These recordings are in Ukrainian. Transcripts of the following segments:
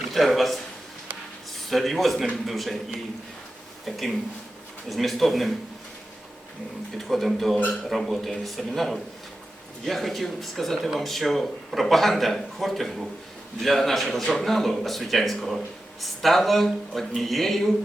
Вітаю вас серйозним дуже і таким змістовним підходом до роботи семінару. Я хотів сказати вам, що пропаганда хортингу для нашого журналу освітянського стала однією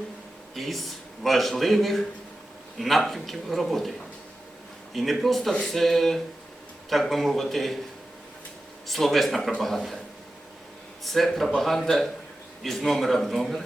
із важливих напрямків роботи. І не просто це, так би мовити, словесна пропаганда. Це пропаганда із номера в номер.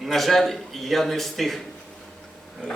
На жаль, я не встиг е,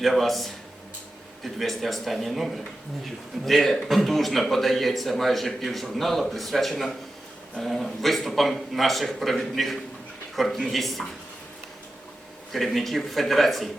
для вас підвести останній номер, де потужно подається майже півжурналу, присвячено е, виступам наших провідних хортингістів, керівників федерації.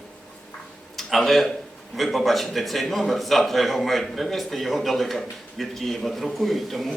Але ви побачите цей номер, завтра його мають привезти, його далеко від Києва друкують, тому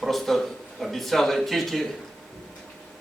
просто обіцяли тільки,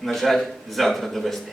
на жаль, завтра довести.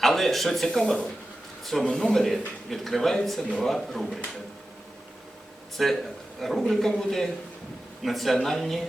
Але що цікавого, в цьому номері відкривається нова рубрика. Це рубрика буде національні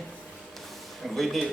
види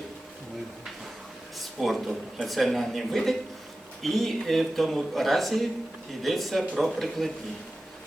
спорту, національні види. І е, в тому разі йдеться про прикладні.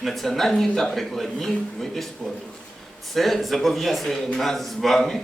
Національні та прикладні види спорту. Це зобов'язує нас з вами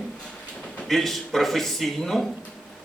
більш професійно,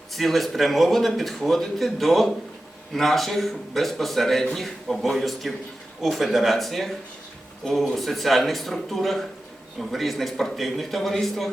цілеспрямовано підходити до наших безпосередніх обов'язків у федераціях, у соціальних структурах, в різних спортивних товариствах,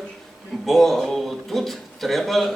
бо тут треба е,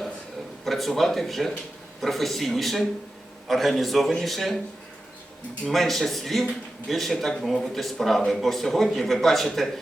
працювати вже професійніше, організованіше, менше слів, більше, так би мовити, справи. Бо сьогодні ви бачите,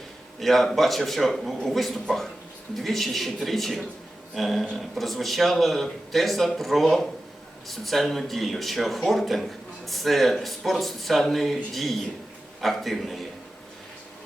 я бачив, що у виступах двічі чи тричі е, прозвучала теза про соціальну дію, що хортинг це спорт соціальної дії активної.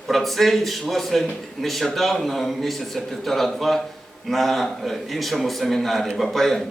Про це йшлося нещодавно, місяця півтора-два, на е, іншому семінарі в АПН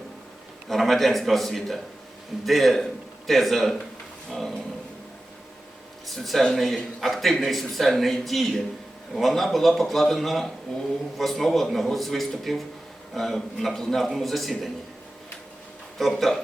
громадянська освіта, де теза е, соціальної, активної соціальної дії, вона була покладена в основу одного з виступів е, на пленарному засіданні. Тобто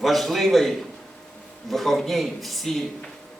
важливий виховні, всі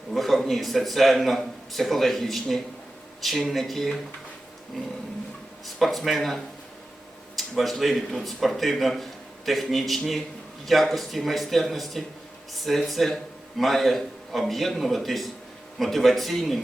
виховні соціально-психологічні чинники спортсмена, важливі тут спортивно-технічні якості, майстерності. Все це має об'єднуватись мотиваційним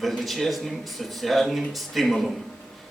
величезним соціальним стимулом.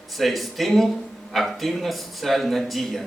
Цей стимул активна соціальна дія.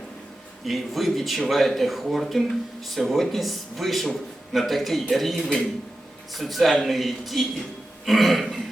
І ви відчуваєте Хортин сьогодні вийшов на такий рівень соціальної дії,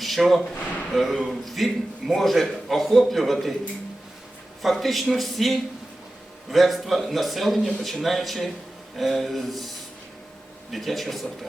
що е, він може охоплювати фактично всі верства населення, починаючи е, з дитячого садка.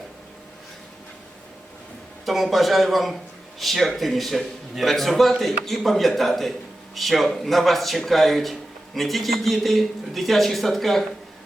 Тому бажаю вам ще активніше Дякую. працювати і пам'ятати, що на вас чекають не тільки діти в дитячих садках,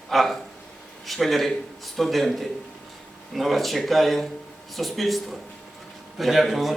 а школярі, студенти. На вас чекає суспільство. Дякую.